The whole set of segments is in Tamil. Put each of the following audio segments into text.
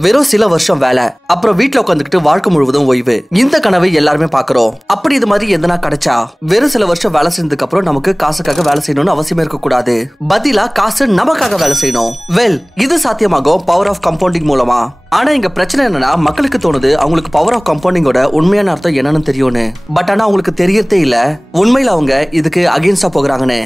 வெறும் சில வருஷம் வேலை. அப்புறம் வீட்டுல உட்காந்துக்கிட்டு வாழ்க்கை முழுவதும் ஓய்வு. இந்த கனவை எல்லாருமே பாக்குறோம் அப்படி இது மாதிரி எதனா கிடைச்சா? வெறும் சில வருஷம் வேலை செஞ்சதுக்கு அப்புறம் நமக்கு காசுக்காக வேலை செய்யணும்னு அவசியமே இருக்க கூடாது பதிலா காசு நமக்காக வேலை செய்யணும். வெல் இது சாத்தியமாகும். பவர் ஆஃப் கம்பவுண்டிங் மூலமா. ஆனா இங்க பிரச்சனை என்னன்னா மக்களுக்கு தோணுது அவங்களுக்கு பவர் ஆஃப் கம்பவுண்டிங்கோட உண்மையான அர்த்தம் என்னன்னு தெரியும்னு. பட் ஆனா அவங்களுக்கு தெரியறதே இல்ல. உண்மையில அவங்க இதுக்கு அகேன்ஸ்டா போகிறாங்கன்னு.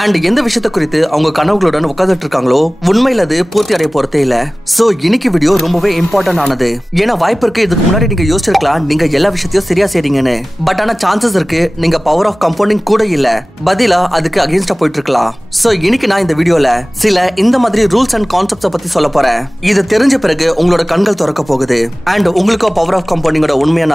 அண்ட் எந்த விஷயத்த குறித்து அவங்க கனவுகளுடன் உட்காந்துட்டு இருக்காங்களோ உண்மையில அது பூர்த்தி அடைய போறதே இல்ல. சோ இன்னைக்கு வீடியோ ரொம்பவே இம்பார்ட்டன்ட் ஆனது. ஏன்னா வாய்ப்பு இருக்கு இதுக்கு முன்னாடி நீங்க யோசிச்சிருக்கலாம் நீங்க எல்லா விஷயத்தையும் சரியா செய்றீங்கன்னு. பட் ஆனா சான்சஸ் இருக்கு நீங்க பவர் ஆஃப் கம்பவுண்டிங் கூட இல்ல. பதிலா அதுக்கு அகேன்ஸ்டா போயிட்டு இருக்கலாம் சோ இன்னைக்கு நான் இந்த வீடியோல சில இந்த மாதிரி ரூல்ஸ் அண்ட் கான்செப்ட்ஸை பத்தி சொல்ல போறேன். இது தெரிஞ்ச பிறகு உங்களோட கண்கள் திறக்க போகுது. அண்ட் உங்களுக்கு பவர் ஆஃப் கம்பவுண்டிங்கோட உண்மையான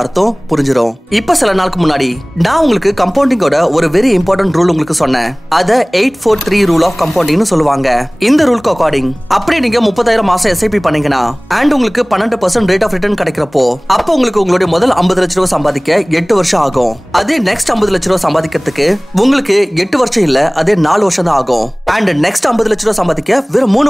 அர்த்தம் புரிஞ்சிடும் இப்ப சில நாளுக்கு முன்னாடி நான் உங்களுக்கு கம்பவுண்டிங்கோட ஒரு வெரி இம்பார்ட்டன்ட் ரூல் உங்களுக்கு சொன்னேன். அத eight four three rule of கம்பவுண்டிங்னு சொல்லுவாங்க. இந்த ரூல்க்கு அக்கார்டிங் அப்படி நீங்க முப்பதாயிரம் மாசம் எஸ்ஐபி பண்ணீங்கன்னா அண்ட் உங்களுக்கு பன்னெண்டு பர்சன்ட் ரேட் ஆஃப் ரிட்டர்ன் கிடைக்கிறப்போ அப்போ உங்களுக்கு உங்களுடைய முதல் ஐம்பது லட்ச ரூபாய் சம்பாதிக்க எட்டு வருஷம் ஆகும். அதே நெக்ஸ்ட் ஐம்பது லட்ச ரூபாய் சம்பாதிக்கிறதுக்கு உங்களுக்கு எட்டு வருஷம் இல்ல அதே நாலு வருஷம் தான் ஆகும். அண்ட் நெக்ஸ்ட் ஐம்பது லட்ச ரூபாய் சம்பாதிக்க வெறும் மூணு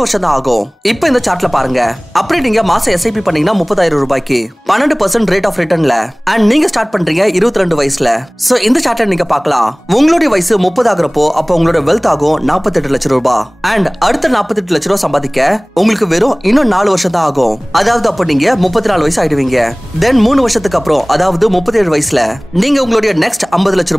வருஷம் தான் ஆகும். இப்போ இந்த சார்ட்ல பாருங்க. அப்படி நீங்க மாசம் எஸ்ஐபி பண்ணீங்கன்னா முப்பதாயிரம் ரூபாய்க்கு. பன்னெண்டு பர்சன்ட் ரேட் ஆஃப் ரிட்டர்ன்ல அண்ட் நீங்க ஸ்டார்ட் பண்றீங்க இருபத்தி ரெண்டு வயசுல. சோ இந்த சார்ட்ல நீங்க பாக்கலாம் உங்களுடைய வயசு முப்பது ஆகுறப்போ அப்போ உங்களோட வெல்த் ஆகும் நாற்பத்தெட்டு லட்சம் ரூபாய் அண்ட் அடுத்த நாற்பத்தெட்டு லட்சம் ரூபாய் சம்பாதிக்க உங்களுக்கு வெறும் இன்னும் நாலு வருஷம் தான் ஆகும். அதாவது அப்போ நீங்க முப்பத்தி நாலு வயசு ஆயிடுவீங்க. தென் மூணு வருஷத்துக்கு அப்புறம் அதாவது முப்பத்தி ஏழு வயசுல நீங்க உங்களுடைய நெக்ஸ்ட் ஐம்பது லட்சம்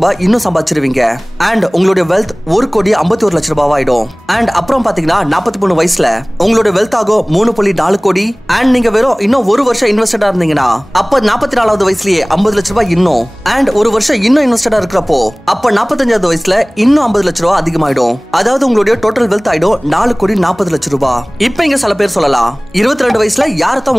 ரூபாய் இன்னும் சம்பாதிச்சிருவீங்க. அண்ட் உங்களுடைய வெல்த் ஒரு கோடி ஐம்பத்தி ஒரு லட்சம் ரூபாய் ஆயிடும். அண்ட் அப்புறம் பாத்தீங்கன்னா நாற்பத்தி மூணு வயசுல உங்களுடைய வெல்த் ஆகும் மூணு புள்ளி நாலு கோடி. அண்ட் நீங்க வெறும் இன்னும் ஒரு வருஷம் இன்வெஸ்டடா இருந்தீங்கன்னா அப்ப நாற்பத்தி நாலாவது வயசுலயே ஐம்பது லட்ச ரூபாய் இன்னும். அண்ட் ஒரு வருஷம் இன்னும் இன்வெஸ்டடா இருக்கிறப்போ அப்ப நாற்பத்தஞ்சாவது வயசுல இன்னும் ஐம்பது லட்ச ரூபாய் அதிகமாயிடும். அதாவது உங்களுடைய டோட்டல் வெல்த் ஆயிடும் நாலு கோடி நாற்பது லட்ச ரூபாய் இப்ப இங்க சில பேர் சொல்லலாம். இருபத்தி ரெண்டு வயசுல யாரத்தான்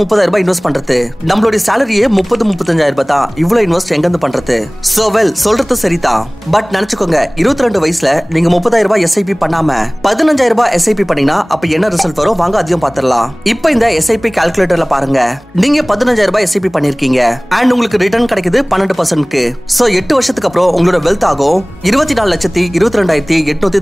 முப்பதாயிரம் ரூபாய் இன்வெஸ்ட் பண்றது? நம்மளுடைய சேலரியே முப்பது முப்பத்தஞ்சாயிரம் ரூபாய் தான் இவ்வளவு இன்வெஸ்ட் எங்க இருந்து பண்றது? சோ வெல் சொல்றது சரிதான். பட் நினைச்சுக்கோங்க இருபத்தி ரெண்டு வயசுல நீங்க முப்பதாயிரம் ரூபாய் எஸ்ஐபி பண்ணாம பதினஞ்சாயிரம் ரூபாய் எஸ்ஐபி பண்ணீங்கன்னா அப்ப என்ன ரிசல்ட் வரும்? வாங்க அதிகம் பாத்துடலாம் இப்ப இந்த எஸ்ஐபி கால்குலேட்டர்ல பாருங்க. நீங்க பதினஞ்சாயிரம் ரூபாய் எஸ்ஐபி பண்ணிருக்கீங்க. அண்ட் உங்களுக்கு ரிட்டர்ன் கிடைக்குது பன்னெண்டு பர்சன்ட்க்கு சோ எட்டு வருஷத்துக்கு அப்புறம் உங்களோட வெல்த் ஆகும். இருபத்தி நாலு லட்சத்தி இருபத்தி ரெண்டாயிரத்தி எட்நூத்தி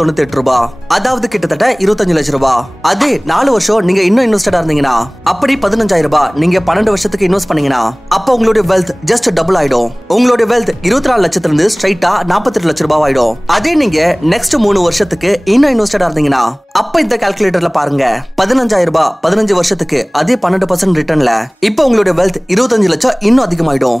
தொண்ணூத்தி எட்டு ரூபாய் அதாவது கிட்டத்தட்ட இருபத்தஞ்சு லட்சம் ரூபாய் அதே நாலு வருஷம் நீங்க இன்னும் இன்வெஸ்டடா இருந்தீங்கன்னா அப்படி பதினஞ்சாயிரம் ரூபாய் நீங்க பன்னெண்டு வருஷத்துக்கு இன்வெஸ்ட் பண்ணீங்கன்னா அப்ப உங்களுடைய வெல்த் ஜஸ்ட் டபுள் ஆயிடும். உங்களுடைய வெல்த் இருபத்தி நாலு லட்சத்துல இருந்து ஸ்ட்ரைட்டா நாற்பத்தி லட்சம் ரூபாய் ஆயிடும் அதே நீங்க நெக்ஸ்ட் மூணு வருஷத்துக்கு இன்னும் இன்வெஸ்டடா இருந்தீங்கன்னா அப்ப இந்த கால்குலேட்டர்ல பாருங்க பதினஞ்சாயிரம் ரூபாய் பதினஞ்சு வருஷத்துக்கு அதே பன்னெண்டு பர்சன்ட் ரிட்டர்ன்ல இப்போ உங்களுடைய வெல்த் இருபத்தஞ்சு லட்சம் இன்னும் அதிகமாயிடும்.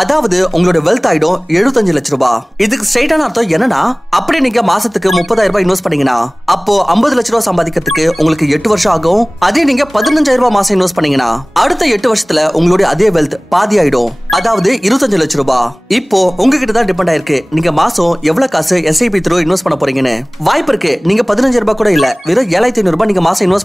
அதாவது உங்களுடைய வெல்த் ஆயிடும் எழுபத்தஞ்சு லட்சம் ரூபாய். இதுக்கு ஸ்ட்ரைட்டான அர்த்தம் என்னன்னா அப்படி நீங்க மாசத்துக்கு முப்பதாயிரம் ரூபாய் இன்வெஸ்ட் பண்ணீங்கன்னா அப்போ ஐம்பது லட்ச ரூபாய் சம்பாதிக்கிறதுக்கு உங்களுக்கு எட்டு வருஷம் ஆகும். அதே நீங்க பதினஞ்சாயிரம் ரூபாய் மாசம் இன்வெஸ்ட் பண்ணீங்கன்னா அடுத்த எட்டு வருஷத்துல உங்களுடைய அதே வெல்த் பாதி ஆயிடும் அதாவது இருபத்தஞ்சு லட்சம் ரூபாய். இப்போ உங்ககிட்ட தான் டிபெண்ட் ஆயிருக்கு. நீங்க மாசம் எவ்வளவு காசு எஸ்ஐபி த்ரூ இன்வெஸ்ட் பண்ண போறீங்கன்னு. வாய்ப்பு இருக்கு. நீங்க பதினஞ்சு ரூபாய் கூட இல்ல வெறும் ஏழாயிரத்தி ஐநூறு ரூபாய் நீங்க மாசம் இன்வெஸ்ட்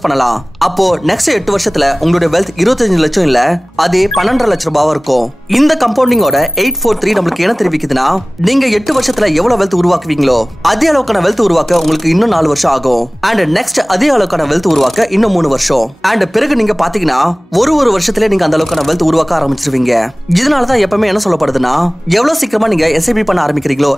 பண்ணலாம். அப்போ நெக்ஸ்ட் எட்டு வருஷத்துல உங்களுடைய வெல்த் இருபத்தஞ்சு லட்சம் இல்ல அது பன்னெண்டரை லட்சம் ரூபாவா இருக்கும். இந்த கம்பவுண்டிங்கோட எயிட் ஃபோர் த்ரீ நம்மளுக்கு என்ன தெரிவிக்குதுன்னா நீங்க எட்டு வருஷத்துல எவ்வளவு வெல்த் உருவாக்குவீங்களோ அதே அளவுக்கான வெல்த் உருவாக்க உங்களுக்கு இன்னும் நாலு வருஷம் ஆகும். அண்ட் நெக்ஸ்ட் அதே அளவுக்கான வெல்த் உருவாக்க இன்னும் மூணு வருஷம். அண்ட் பிறகு நீங்க பாத்தீங்கன்னா ஒரு ஒரு வருஷத்துல நீங்க அந்த அளவுக்கான வெல்த் உருவாக்க ஆரம்பிச்சிருவீங்க. இதனாலதான் எப்பவுமே என்ன சொல்லப்படுதுன்னா எவ்வளவு சீக்கிரமா நீங்க எஸ்ஐபி பண்ண ஆரம்பிக்கிறீங்களோ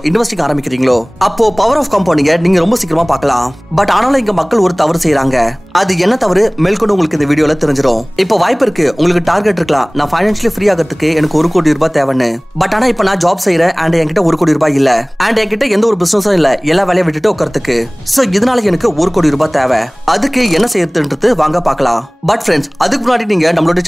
இன்வெஸ்டிங் ஆரம்பிக்கிறீங்களோ அப்போ பவர் ஆஃப் கம்பவுண்டிங்க நீங்க ரொம்ப சீக்கிரமா பார்க்கலாம். பட் ஆனாலும் இங்க மக்கள் ஒரு தவறு செய்யறாங்க அது என்ன தவறு? மேற்கொண்டு உங்களுக்கு இந்த வீடியோல தெரிஞ்சிடும் இப்போ வாய்ப்பு இருக்கு. உங்களுக்கு டார்கெட் இருக்கலாம். நான் ஃபைனான்ஷியலி ஃப்ரீ ஆகிறதுக்கு எனக்கு ஒரு கோடி ரூபாய் தேவைன்னு. பட் ஆனா இப்போ நான் ஜாப் செய்யறேன் அண்ட் என்கிட்ட ஒரு கோடி ரூபாய் இல்ல. அண்ட் என்கிட்ட எந்த ஒரு பிசினஸும் இல்ல. எல்லா வேலையை விட்டுட்டு உட்கறதுக்கு சோ இதனால எனக்கு ஒரு கோடி ரூபாய் தேவை. அதுக்கு என்ன செய்யறதுன்றது வாங்க பார்க்கலாம். பட் ஃப்ரெண்ட்ஸ் அதுக்கு முன்னாடி நீங்க நம்மளோட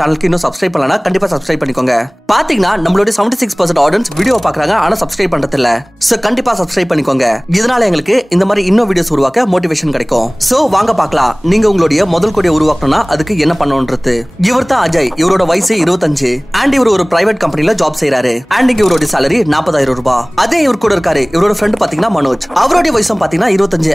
சேனலுக்கு இன்னும் சப்ஸ்கிரைப் பண்ணலாம் கண்டிப்பா சப்ஸ்கிரைப் பண்ணிக்கோங்க. பாத்தீங்கன்னா நம்மளோட seventy six percent audience video பாக்குறாங்க. ஆனா சப்ஸ்கிரைப் பண்றது இல்ல சோ கண்டிப்பா சப்ஸ்கிரைப் பண்ணிக்கோங்க. இதனால எங்களுக்கு இந்த மாதிரி இன்னும் வீடியோஸ் உருவாக்க மோட்டிவேஷன் கிடைக்கும். சோ வாங்க பார்க்கலாம். நீங்க உங்களுடைய முதல் கொடியை உருவாக்கணும்னா அதுக்கு என்ன பண்ணணும்ன்றது? இவர் தான் அஜய் இவரோட வயசு இருபத்தஞ்சு. அண்ட் இவர் ஒரு பிரைவேட் கம்பெனில ஜாப் செய்யறாரு அண்ட் இங்க இவரோட சேலரி நாற்பதாயிரம் ரூபாய் அதே இவர் கூட இருக்காரு இவரோட ஃப்ரெண்ட் பாத்தீங்கன்னா மனோஜ். அவருடைய வயசும் பாத்தீங்கன்னா இருபத்தஞ்சு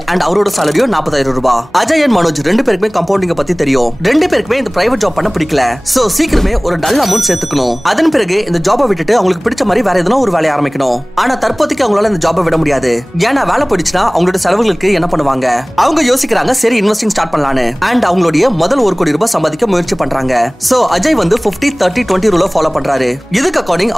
அண்ட் அவரோட சேலரியும் நாற்பதாயிரம் ரூபாய் அஜய் அண்ட் மனோஜ் ரெண்டு பேருக்குமே கம்பவுண்டிங் பத்தி தெரியும். ரெண்டு பேருக்குமே இந்த பிரைவேட் ஜாப் பண்ண பிடிக்கல. சோ சீக்கிரமே ஒரு டல் அமௌண்ட் சேர்த்துக்கணும். அதன் பிறகு இந்த ஜாபை விட்டுட்டு அவங்களுக்கு பிடிச்ச மாதிரி வேற எதனா ஒரு வேலையை ஆரம்பிக்கணும். ஆனா தற்போதைக்கு அவங்களால இந்த ஜாபை விட முடியாது. ஏன்னா வேலை போயிடுச்சுன்னா அவங்களோட செலவுகளுக்கு என்ன பண்ணுவாங்க? அவங்க யோசிக்கிறாங்க சரி இன்வெஸ்டிங் ஸ்டார்ட் பண்ணலான்னு. அண்ட் அவங்களுடைய முதல் ஒரு கோடி ரூபாய் சம்பாதிக்க முயற்சி பண்றாங்க. சோ அஜய் வந்து 50 தேர்ட்டி டுவெண்ட்டி ரூல ஃபாலோ பண்றாரு. இதுக்கு அக்கார்டிங்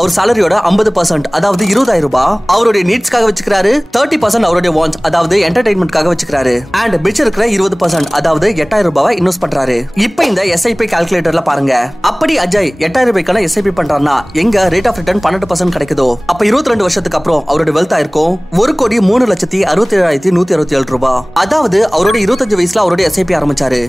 அவர் சாலரியோட 50% பர்சன்ட் அதாவது இருபதாயிரம் ரூபாய் அவருடைய நீட்ஸ்க்காக வச்சுக்கிறாரு. தேர்ட்டி பர்சன்ட் அவருடைய வான்ஸ் அதாவது என்டர்டைன்மெண்ட்காக வச்சுக்கிறாரு. அண்ட் மிச்சம் இருக்கிற இருபது பர்சன்ட் அதாவது எட்டாயிரம் ரூபாய் இன்வெஸ்ட் பண்றாரு. இப்ப இந்த எஸ்ஐபி கால்குலேட்டர்ல பாருங்க. அப்படி அஜய் எட்டாயிரம் ரூபாய்க்கான எஸ்ஐபி பண்றாருன்னா எங்க ரேட் ஆஃப் ரிட்டர்ன் பன்னெண்டு பர்சன்ட் கிடைக்குதோ? அப்ப இருபத்தி ரெண்டு வருஷத்துக்கு அப்புறம் அவருடைய வெல்த் ஆயிருக்கும் ஒரு கோடி மூணு லட்சத்தி அறுபத்தி ஏழாயிரத்தி நூத்தி அறுபத்தி ஏழு ரூபாய். அதாவது அவருடைய இருபத்தஞ்சு வயசுல அவருடைய எஸ்ஐபி ஆரம்பிச்சு ஆரம்பிச்சாரு.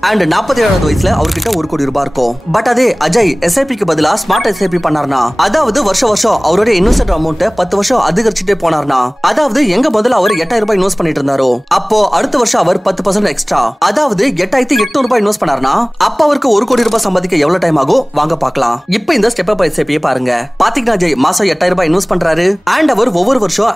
அண்ட் நாற்பத்தி ஏழாவது வயசுல அவர்கிட்ட ஒரு கோடி ரூபாய் இருக்கும். பட் அதே அஜய் எஸ்ஐபிக்கு பதிலா ஸ்மார்ட் எஸ்ஐபி பண்ணார்னா. அதாவது வருஷம் வருஷம் அவருடைய இன்வெஸ்டர் அமௌண்ட் பத்து வருஷம் அதிகரிச்சுட்டே போனார்னா. அதாவது எங்க முதல்ல அவர் எட்டாயிரம் ரூபாய் இன்வெஸ்ட் பண்ணிட்டு இருந்தாரோ. அப்போ அடுத்த வருஷம் அவர் பத்து பர்சன்ட் எக்ஸ்ட்ரா அதாவது எட்டாயிரத்தி எட்நூறு ரூபாய் இன்வெஸ்ட் பண்ணார்னா அப்ப அவருக்கு ஒரு கோடி ரூபாய் சம்பாதிக்க எவ்வளவு டைம் ஆகும்? வாங்க பாக்கலாம் இப்போ இந்த ஸ்டெப் அப் எஸ்ஐபியை பாருங்க. பாத்தீங்கன்னா அஜய் மாசம் எட்டாயிரம் ரூபாய் இன்வெஸ்ட் பண்றாரு. அண்ட் அவர் ஒவ்வொரு வருஷம்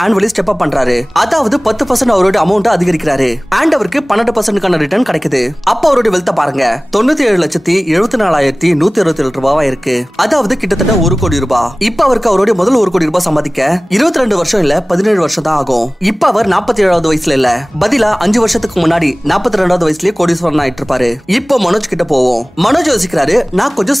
ஆனுவலி ஸ்டெப் அப் பண்றாரு. அதாவது பத்து பர்சன்ட் அவரோட அமௌண்ட் அதிகரிக்கிறாரு. அண்ட் அவருக்கு பன்னெண்டு பர்சன்ட்கான ரிட்டர்ன் கிடைக்குது. அப்ப அவருடைய வெல்த்த பாருங்க. தொண்ணூத்தி ஏழு லட்சத்தி எழுபத்தி நாலாயிரத்தி நூத்தி அறுபத்தி ஏழு ரூபாவா இருக்கு. அதாவது கிட்டத்தட்ட ஒரு கோடி ரூபாய் இப்ப அவருக்கு அவருடைய முதல் ஒரு கோடி ரூபாய் சம்பாதிக்க இருபத்தி ரெண்டு வருஷம் இல்ல பதினேழு வருஷம் தான் ஆகும். இப்ப அவர் நாற்பத்தி ஏழாவது வயசுல இல்ல. பதிலா அஞ்சு வருஷத்துக்கு முன்னாடி நாற்பத்தி ரெண்டாவது வயசுலயே கோடீஸ்வரன் ஆயிட்டு இருப்பாரு இப்போ மனோஜ் கிட்ட போவோம். மனோஜ் யோசிக்கிறாரு நான் கொஞ்சம்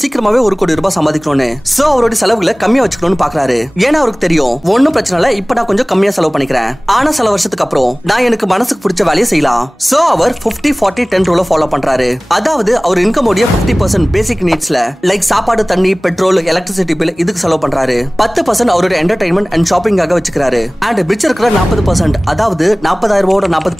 சீக்கிரமாவே ஒரு கோடி ரூபாய் சம்பாதிக்கணும்னு. சோ அவருடைய செலவுகளை கம்மியா வச்சுக்கணும்னு பாக்குறாரு. ஏன்னா அவருக்கு தெரியும் ஒன்னும் பிரச்சனை இல்ல இப்ப நான் கொஞ்சம் கம்மியா செலவு பண்ணிக்கிறேன். ஆனா சில வருஷத்துக்கு அப்புறம் நான் எனக்கு மனசுக்கு பிடிச்ச வேலையை செய்யலாம். சோ அவர் 50 40 டென் ரூல ஃபாலோ ஃபாலோ பண்றாரு. அதாவது அவர் இன்கம் உடைய 50% பர்சன்ட் பேசிக் நீட்ஸ்ல லைக் சாப்பாடு தண்ணி பெட்ரோல் எலக்ட்ரிசிட்டி பில் இதுக்கு செலவு பண்றாரு. பத்து பர்சன்ட் அவருடைய என்டர்டைன்மெண்ட் அண்ட் ஷாப்பிங்காக வச்சுக்கிறாரு. அண்ட் பிச் இருக்கிற நாற்பது பர்சன்ட் அதாவது நாற்பதாயிரம் ரூபாயோட நாற்பது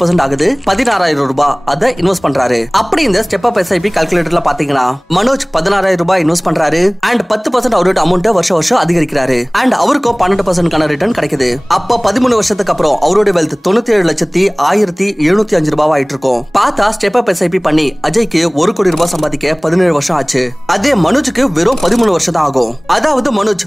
பர்சன்ட் ஆகுது. பதினாறாயிரம் ரூபாய் அதை இன்வெஸ்ட் பண்றாரு. அப்படி இந்த ஸ்டெப் அப் எஸ்ஐபி கால்குலேட்டர்ல பாத்தீங்கன்னா மனோஜ் பதினாறாயிரம் ரூபாய் இன்வெஸ்ட் பண்றாரு. அண்ட் பத்து பர்சன்ட் அவரோட அமௌண்ட் வருஷம் வருஷம் அதிகரிக்கிறாரு. அண்ட் அவருக்கும் பன்னெண்டு பர்சன்ட்கான ரிட்டர்ன் கிடைக்குது. அப்ப பதிமூணு வருஷத்துக்கு அப்புறம் அவரோட வெல்த் தொண்ணூத்தி ஏழு லட்சத்தி ஆயிரத்தி எழுநூத்தி அஞ்சு ரூபாய் ஆயிட்டு இருக்கும் பார்த்தா ஸ்டெப் அப் எஸ்ஐபி பண்ணி அஜய்க்கு ஒரு கோடி ரூபாய் சம்பாதிக்க பதினேழு வருஷம் ஆச்சு. அதே மனோஜுக்கு வெறும் பதிமூணு வருஷம் தான் ஆகும். அதாவது மனோஜ்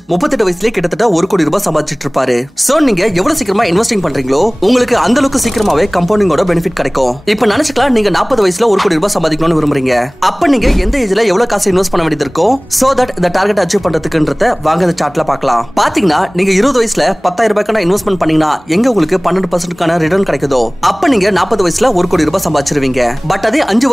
முப்பத்தெட்டு வயசுலயே கிட்டத்தட்ட ஒரு கோடி ரூபாய் சம்பாதிச்சிட்டு இருப்பாரு. சோ நீங்க எவ்வளவு சீக்கிரமா இன்வெஸ்டிங் பண்றீங்களோ உங்களுக்கு அந்த அளவுக்கு சீக்கிரமாவே கம்பவுண்டிங்கோட பெனிஃபிட் கிடைக்கும். இப்ப நினைச்சுக்கலாம் நீங்க நாற்பது வயசுல ஒரு கோடி ரூபாய் சம்பாதிக்கணும்னு விரும்புறீங்க. அப்ப நீங்க எந்த ஏஜ்ல எவ்வளவு காசு இன்வெஸ்ட் பண்ண வேண்டியது இருக்கும் சோ தட் இந்த டார்கெட் அச்சீவ் பண்றதுக்குன்றத வாங்க இந்த சார்ட்ல பார்க்கலாம். பாத்தீங்கன்னா நீங்க இருபது வயசுல பத்தாயிரம் ரூபாய்க்கான இன்வெஸ்ட்மெண்ட் பண்ணீங்கன்னா எங்க உங்களுக்கு பன்னெண்டு பர்சன்ட்கான ரிட்டர்ன் கிடைக்குதோ அப்ப நீங்க நாற்பது வயசுல ஒரு கோடி ரூபாய் சம்பாதிச்சிருவீங்க. பட் அதே அஞ்சு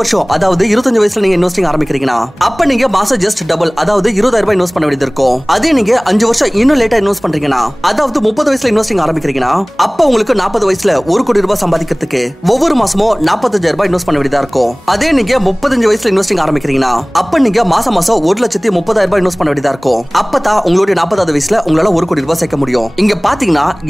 வருஷம் அதாவது இருபத்தஞ்சு வயசுல நீங்க இன்வெஸ்டிங் ஆரம்பிக்கிறீங்கன்னா அப்ப நீங்க மாசம் ஜஸ்ட் டபுள் அதாவது இருபதாயிரம் ரூபாய் இன்வெஸ்ட் பண்ண வேண்டியது இருக்கும். அதே நீங்க அஞ்சு வருஷம் இன்னும் லேட்டா இன்வெஸ்ட் பண்றீங்கன்னா அதாவது முப்பது வயசுல இன்வெஸ்டிங் ஆரம்பிக்கிறீங்கன்னா அப்ப உங்களுக்கு நாற்பது வயசுல ஒரு கோடி ரூபாய் சம்பாதிக்கிறதுக்கு ஒவ்வொரு மாசமும் நாற்பத்தஞ்சாயிரம் ரூபாய் இன்வெஸ்ட் பண்ண வேண்டியதா இருக்கும். அதே நீங்க முப்பத்தஞ்சு வயசுல இன்வெஸ்டிங் ஆரம்பிக்கிறீங்கன்னா அப்ப நீங்க மாசம் மாசம் ஒரு லட்சத்தி முப்பதாயிரம் ரூபாய் இன்வெஸ்ட் பண்ண வேண்டியதா இருக்கும். அப்பதான் உங்களுடைய நாற்பதாவது வயசுல உங்களால ஒரு கோடி ரூபாய் சேர்க்க முடியும். இங்க பாத்தீங்கன்னா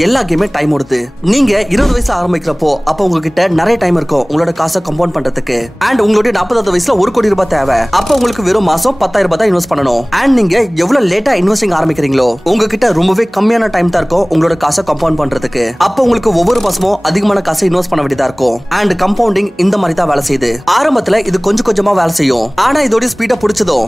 எல்லா கேமே டைம் ஓடுது. நீங்க இருபது வயசுல ஆரம்பிக்கிறப்போ அப்ப உங்ககிட்ட நிறைய டைம் இருக்கும் உங்களோட காசை கம்பவுண்ட் பண்றதுக்கு. அண்ட் உங்களுடைய நாற்பதாவது வயசுல ஒரு கோடி ரூபாய் தேவை. அப்ப உங்களுக்கு வெறும் மாசம் பத்தாயிரம் ரூபாய் தான் இன்வெஸ்ட் பண்ணணும். அண்ட் நீங்க எவ்வளவு லேட்டா இன்வெஸ்டிங் ஆரம்பிக்கிறீங்களோ உங்ககிட்ட ரொம்பவே கம்மியான டைம் தான் இருக்கும் உங்களோட காசை கம்பவுண்ட் பண்றதுக்கு. அப்ப உங்களுக்கு ஒவ்வொரு மாசமும் அதிகமான காசை இன்வெஸ்ட் பண்ண வேண்டியதா இருக்கும். அண்ட் கம்பவுண்டிங் இந்த மாதிரி தான் வேலை செய்யுது. ஆரம்பத்துல இது கொஞ்சம் கொஞ்சமா வேலை செய்யும். ஆனா இதோட ஸ்பீடா பிடிச்சதும்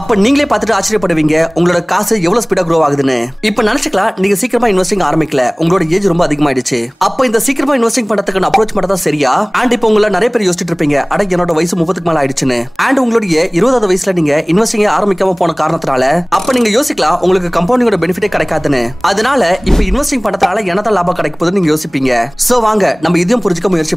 அப்ப நீங்களே பார்த்துட்டு ஆச்சரியப்படுவீங்க உங்களோட காசு எவ்வளவு ஸ்பீடா க்ரோ ஆகுதுன்னு. இப்ப நினைச்சுக்கலாம் நீங்க சீக்கிரமா இன்வெஸ்டிங் ஆரம்பிக்கல. உங்களோட ஏஜ் ரொம்ப அதிகமாயிடுச்சு. அப்ப இந்த சீக்கிரமா இன்வெஸ்டிங் பண்றதுக்கான அப்ரோச் மட்டும் தான் சரியா? அண்ட் இப்போ உங்களை நிறைய பேர் யோசிச்சுட்டு இருப்பீங்க அட என்னோட வயசு முப்பதுக்கு மேல ஆயிடுச்சுன்னு. அண்ட் உங்களுடைய இருபதாவது வயசுல நீங்க இன்வெஸ்டிங் ஆரம்பிக்காம போன காரணத்தினால அப்ப நீங்க யோசிக்கலாம் உங்களுக்கு கம்பவுண்டிங்கோட பெனிஃபிட்டே கிடைக்காதுன்னு. அதனால இப்ப இன்வெஸ்டிங் பண்றதுனால என்னதான் லாபம் கிடைக்க போதுன்னு நீங்க யோசிப்பீங்க. சோ வாங்க நம்ம இதையும் புரிஞ்சுக்க முயற்சி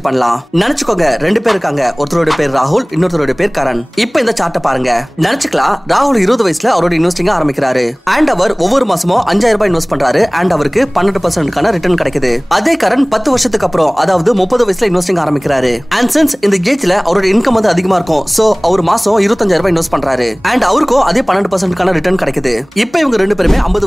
பண்ணலாம். நினைச்சுக்கோங்க ரெண்டு பேர் இருக்காங்க. ஒருத்தரோட பேர் ராகுல் இன்னொருத்தரோட பேர் கரண். இப்ப இந்த சார்ட்டை பாருங்க. நினைச்சுக்கலாம் ராகுல் இருபது வயசுல அவரோட இன்வெஸ்டிங் ஆரம்பிக்கிறாரு. அண்ட் அவர் ஒவ்வொரு மாசமும் அஞ்சாயிரம் ரூபாய் இன்வெஸ்ட் பண்றாரு. அண்ட் அவருக்கு பன்னெண்டு பர்சன்ட்கான ரிட்டர்ன் கிடைக்குது. அதே கரண் பத்து வருஷத்துக்கு அப்புறம் அதாவது முப்பது வயசுல இன்வெஸ்டிங் ஆரம்பிக்கிறாரு. அண்ட் சின்ஸ் இந்த ஏஜ்ல அவரோட இன்கம் வந்து அதிகமா இருக்கும். சோ அவர் மாசம் இருபத்தஞ்சாயிரம் ரூபாய் இன்வெஸ்ட் பண்றாரு. அண்ட் அவருக்கும் அதே பன்னெண்டு பர்சன்ட்கான ரிட்டர்ன் கிடைக்குது. இப்ப இவங்க ரெண்டு பேருமே ஐம்பது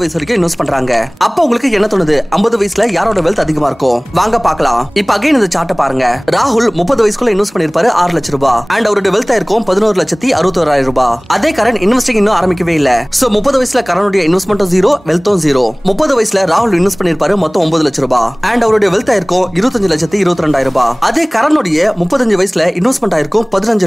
வயசு வரைக்கும் இன்வெஸ்ட் பண்றாங்க. அப்ப உங்களுக்கு என்ன தோணுது? ஐம்பது வயசுல யாரோட வெல்த் அதிகமா இருக்கும்? வாங்க பாக்கலாம் இப்ப அகைன் இந்த சார்ட்டை பாருங்க. ராகுல் முப்பது வயசுக்குள்ள இன்வெஸ்ட் பண்ணிருப்பாரு ஆறு லட்சம் ரூபாய் அண்ட் அவரோட வெல்த் இருக்கும் பதினோரு லட்சத்தி அறுபத்தோராயிரம் ரூபாய் அதே கரண் இன்வெஸ்டிங் இன்னும் ஆரம்பிக்கவே இல்ல. சோ முப்பது வயசுல கரனுடைய இன்வெஸ்ட்மெண்ட்டும் ஜீரோ வெல்த்தும் ஜீரோ முப்பது வயசுல ராகுல் இன்வெஸ்ட் பண்ணிருப்பாரு மொத்தம் ஒன்பது லட்சம் ரூபாய் அண்ட் அவருடைய வெல்த் ஆயிருக்கும் இருபத்தஞ்சு லட்சத்தி இருபத்தி ரெண்டாயிரம் ரூபாய் அதே கரனுடைய முப்பத்தஞ்சு வயசுல இன்வெஸ்ட்மெண்ட் ஆயிருக்கும் பதினஞ்சு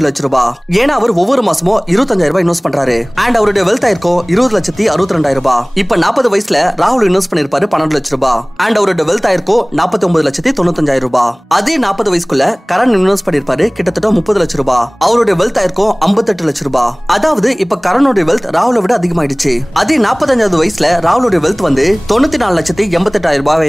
லட்சம் ரூபாய் ஏன்னா அவர் ஒவ்வொரு மாசமும் இருபத்தஞ்சாயிரம் ரூபாய் இன்வெஸ்ட் பண்றாரு. அண்ட் அவருடைய வெல்த் ஆயிருக்கும் இருபது லட்சத்தி அறுபத்தி ரெண்டாயிரம் ரூபாய் இப்ப நாற்பது வயசுல ராகுல் இன்வெஸ்ட் பண்ணிருப்பாரு பன்னெண்டு லட்சம் ரூபாய் அண்ட் அவருடைய வெல்த் ஆயிருக்கும் நாற்பத்தி ஒன்பது லட்சத்தி தொண்ணூத்தஞ்சாயிரம் ரூபாய் அதே நாற்பது வயசுக்குள்ள கரண் இன்வெஸ்ட் பண்ணிருப்பாரு கிட்டத்தட்ட முப்பது லட்சம் ரூபாய் அவருடைய வெல்த் ஆயிருக்கும் ஐம்பத்தெட்டு லட்சம் ரூபாய் அதாவது இப்ப கரனுடைய வெல்த் ராகுலை விட அதிகமாயிடுச்சு. அதே நாற்பத்தஞ்சாவது வயசுல ராகுலுடைய வெல்த் வந்து தொண்ணூத்தி நாலு லட்சத்தி எண்பத்தெட்டாயிரம் ரூபாய்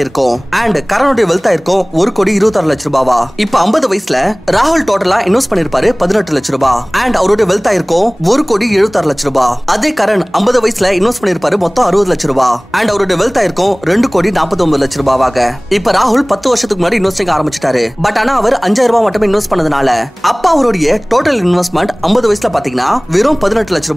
இருக்கும். அண்ட் கரனுடைய வெல்த் ஆயிருக்கும் ஒரு கோடி இருபத்தாறு லட்சம் ரூபாவா. இப்ப ஐம்பது வயசுல ராகுல் டோட்டலா இன்வெஸ்ட் பண்ணிருப்பாரு பதினெட்டு லட்சம் ரூபாய் அண்ட் அவருடைய வெல்த் ஆயிருக்கும் ஒரு கோடி எழுபத்தாறு லட்சம் ரூபாய் அதே கரண் ஐம்பது வயசுல இன்வெஸ்ட் பண்ணிருப்பாரு மொத்தம் அறுபது லட்சம் ரூபாய் அண்ட் அவருடைய வெல்த் ஆயிருக்கும் ரெண்டு கோடி நாற்பத்தி ஒன்பது லட்சம் ரூபாவாக. இப்ப ராகுல் பத்து வருஷத்துக்கு முன்னாடி இன்வெஸ்டிங் ஆரம்பிச்சிட்டாரு. பட் ஆனா அவர் அஞ்சாயிரம் ரூபாய் மட்டுமே இன்வெஸ்ட் பண்ணதுனால அப்பா அவருடைய டோட்டல் இன்வெஸ்ட்மெண்ட் ஐம்பது வயசுல பாத்தீங்கன்னா வெறும் பதினெட்டு லட்சம்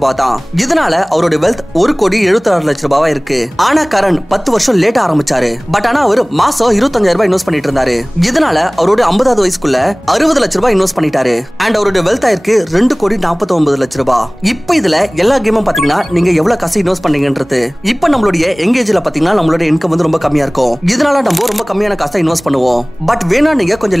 ரூபாய் தான். இதனால அவருடைய வெல்த் ஒரு கோடி எழுபத்தாறு லட்சம் ரூபாவா இருக்கு. ஆனா கரண் பத்து வருஷம் லேட் ஆரம்பிச்சாரு. பட் ஆனா அவர் மாசம் இருபத்தஞ்சாயிரம் ரூபாய் இன்வெஸ்ட் பண்ணிட்டு இருந்தாரு. இதனால அவருடைய ஐம்பதாவது வயசுக்குள்ள அறுபது லட்சம் ரூபாய் இன்வெஸ்ட் பண்ணிட்டாரு. அண்ட் அவருடைய வெல்த் ஆயிருக்கு ரெண்டு கோடி நாற்பத்தி ஒன்பது லட்சம் ரூபாய் இப்போ இதுல எல்லா கேமும் பாத்தீங்கன்னா நீங்க எவ்வளவு காசு இன்வெஸ்ட் பண்ணீங்கன்றது. இப்போ நம்மளுடைய எங்கேஜ்ல பாத்தீங்கன்னா நம்மளுடைய இன்கம் வந்து ரொம்ப கம்மியா இருக்கும். இதனால நம்ம ரொம்ப கம்மியான காசை இன்வெஸ்ட் பண்ணுவோம். பட் வேணா நீங்க கொஞ்சம்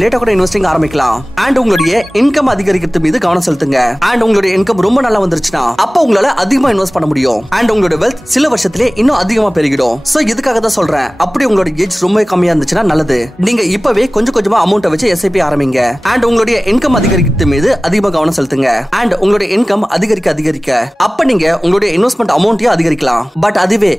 லேட்டா கூட இன்வெஸ்டிங் ஆரம்பிக்கலாம். அண்ட் உங்களுடைய இன்கம் அதிகரிக்கிறது மீது கவனம் செலுத்துங்க. அண்ட் உங்களுடைய இன்கம் ரொம்ப நல்லா வந்துருச்சுன்னா அப்ப உங்களால அதிகமா இன்வெஸ்ட் பண்ண முடியும். அண்ட் உங்களுடைய வெல்த் சில வருஷத்திலே இன்னும் அதிகமா பெருகிடும். சோ இதுக்காக தான் சொல்றேன். அப்படி உங்களோட ஏஜ் ரொம்ப கம்மியா இருந்துச்சுன்னா நல்லது. நீங்க இப்பவே கொஞ்சம் கொஞ்சமா அமௌண்ட்டை வச்சு எஸ்ஐபி ஆரம்பிங்க. அண்ட் உங்களுடைய இன்கம் அதிகரிக்கிறது மீது அதிகமா கவனம் செலுத்துங்க. அண்ட் உங்களுடைய இன்கம் அதிகரிக்க அதிகரிக்க. அப்ப நீங்க உங்களுடைய இன்வெஸ்ட்மெண்ட் அமௌண்ட்டையும் அதிகரிக்கலாம். பட் அதுவே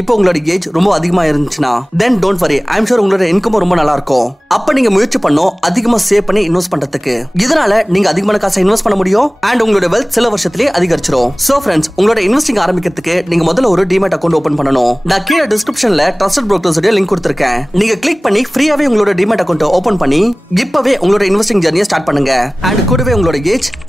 இப்போ உங்களோட ஏஜ் ரொம்ப அதிகமா இருந்துச்சுன்னா then don't worry I'm sure உங்களோட இன்கம் ரொம்ப நல்லா இருக்கும். அப்ப நீங்க முயற்சி பண்ணும் அதிகமா சேவ் பண்ணி இன்வெஸ்ட் பண்றதுக்கு. இதனால நீங்க அதிகமான காசை இன்வெஸ்ட் பண்ண முடியும் அண்ட் உங்களோட வெல்த் சில வருஷத்திலே அதிகரிச்சிரும். சோ ஃப்ரெண்ட்ஸ் உங்களோட இன்வெஸ்டிங் ஆரம்பிக்கிறதுக்கு நீங்க முதல்ல ஒரு டிமேட் அக்கௌண்ட் ஓபன் பண்ணணும். நான் கீழே டிஸ்கிரிப்ஷன்ல ட்ரஸ்டட் brokers லிங்க் கொடுத்திருக்கேன். நீங்க கிளிக் பண்ணி ஃப்ரீயாவே உங்களோட டிமேட் அக்கௌண்ட் ஓபன் பண்ணி இப்பவே உங்களோட இன்வெஸ்டிங் ஜர்னியை ஸ்டார்ட் பண்ணுங்க. அண்ட் கூடவே உங்களோட ஏஜ்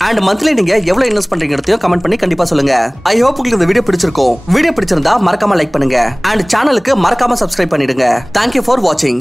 அண்ட் மந்த்லி நீங்க எவ்வளவு இன்வெஸ்ட் பண்றீங்கிறதையும் கமெண்ட் பண்ணி கண்டிப்பா சொல்லுங்க. ஐ ஹோப் உங்களுக்கு இந்த வீடியோ பிடிச்சிருக்கும். வீடியோ பிடிச்சிருந்தா மறக்காம லைக் பண்ணுங்க. அண்ட் சேனலுக்கு மறக்காம சப்ஸ்கிரைப் பண்ணிடுங்க. தேங்க்யூ ஃபார் வாட்சிங்